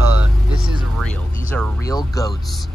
uh, this is real. These are real goats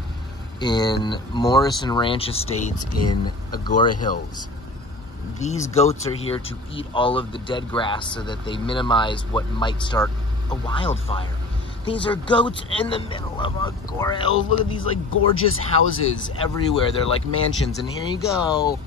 in Morrison Ranch Estates in Agoura Hills. These goats are here to eat all of the dead grass so that they minimize what might start a wildfire. These are goats in the middle of Agoura Hills. Look at these like gorgeous houses everywhere. They're like mansions. And here you go.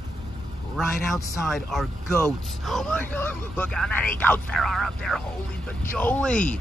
Right outside are goats. Oh my God. Look how many goats there are up there. Holy bajoli.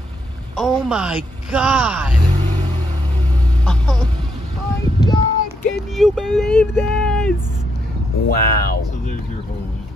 Oh my God. Oh my God. Can you believe this? Wow. So there's your home.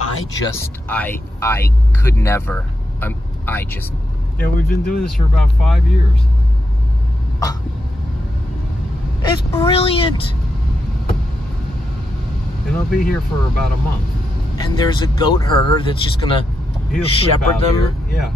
I just, I, I could never. Um, I just, Yeah, we've been doing this for about five years. it's brilliant. And I'll be here for about a month. And there's a goat herder that's just gonna, He'll Shepherd them? here. Yeah.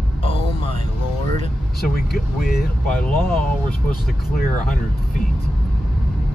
Oh my lord. So we we by law we're supposed to clear 100 feet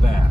back.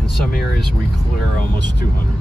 In some areas we clear almost 200.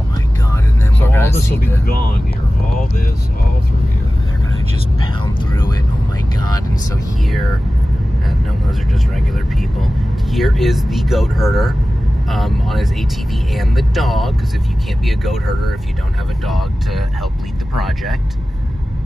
Oh my god, and then So all this will be the, gone here. All this, all through here. they're gonna just pound through it. Oh my god, and so here, uh, no, those are just regular people. Here is the goat herder um, on his ATV and the dog, because if you can't be a goat herder if you don't have a dog to help lead the project.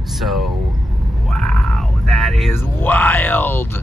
So, wow, that is wild.